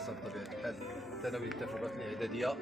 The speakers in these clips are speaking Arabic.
المؤسسه بطبيعه الحال الثانويه التفوقات الإعدادية.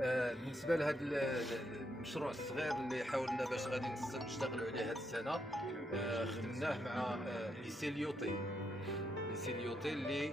آه، بالنسبة لهذا المشروع الصغير اللي حاولنا باش غادي نشتغلوا عليه هذه السنة آه، خدمناه مع آه، ليسي ليوطي ليسي ليوطي اللي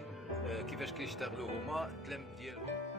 كيفاش كيشتغلوا هما التلاميذ ديالهم.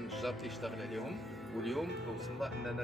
النجار تيشتغل عليهم. واليوم وصلنا إننا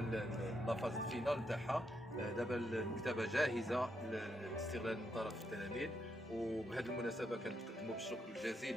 la phase finale تاعها آه، دابا المكتبة جاهزة لاستغلال من طرف التلاميذ. وبهذه المناسبة كنقدموا بالشكر الجزيل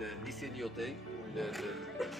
ل lycée Lyautey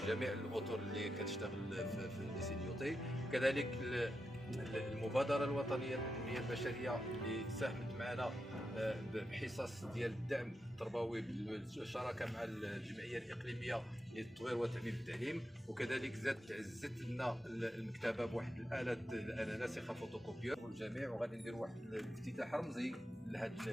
وجميع الأطر اللي كتشتغل في في lycée Lyautey كذلك ال- ال- المبادرة الوطنية للتنميه البشرية اللي ساهمت معنا آه، بحصص ديال الدعم التربوي بالشراكة مع الجمعية الإقليمية للتطوير وتعميم التعليم وكذلك زاد عزت لنا المكتبة بواحد الاله الاله ناسخه فوتوكوبيور. والجميع وغادي ندير واحد الافتتاح رمزي لهذا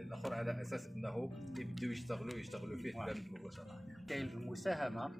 الأخر على أساس أنه يبداو يشتغلوا يشتغلوا فيه بلا مباشرة. كاين المساهمة.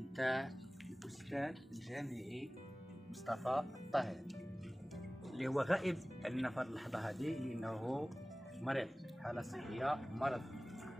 نتاع الأستاذ الجامعي مصطفى الطاهر اللي هو غائب عندنا في هذه اللحظة هذه لأنه مريض حالة صحية مرض.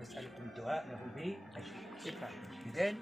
نسألكم الدعاء له بالشفاء اذا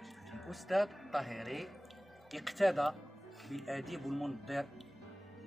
الاستاذ الطاهري اقتدى بالآديب والمنظر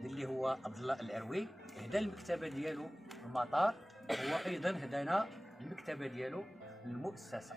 اللي هو عبد الله العروي هدا المكتبه ديالو في المطار. هو أيضا هدانا المكتبه ديالو للمؤسسة.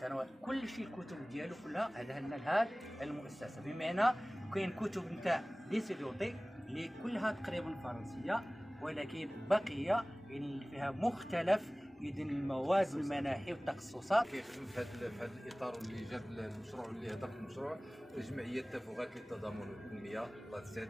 كان كل شيء الكتب ديالو كلها هذا لنا لهاد المؤسسة. بمعنى كاين كتب نتاع ليسيدوطي اللي كلها تقريبا فرنسية ولكن بقية اللي فيها مختلف اذن المواد والمناحي والتخصصات كيخدم في هذا في هذا الإطار اللي جاب المشروع اللي هدف المشروع جمعيه تفوقات للتضامن والتنميه الله تسعد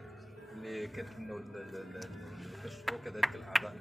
اللي كنتمنوا كذلك الأعضاء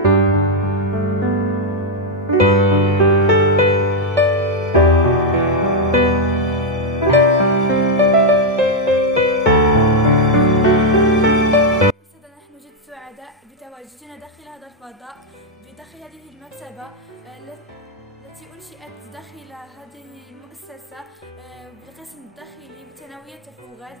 أنشئت داخل هذه المؤسسة آه، بالقسم الداخلي بتناوي التفوغات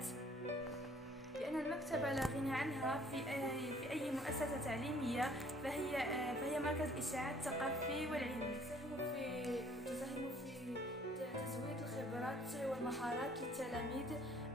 لأن المكتبة لا غنى عنها في أي, في أي مؤسسة تعليمية فهي آه، فهي مركز إشاعة الثقافي والعلمي. تساهم في في تزويد الخبرات والمهارات للتلاميذ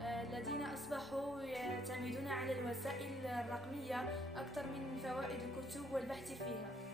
آه، الذين أصبحوا يعتمدون على الوسائل الرقمية أكثر من فوائد الكتب والبحث فيها.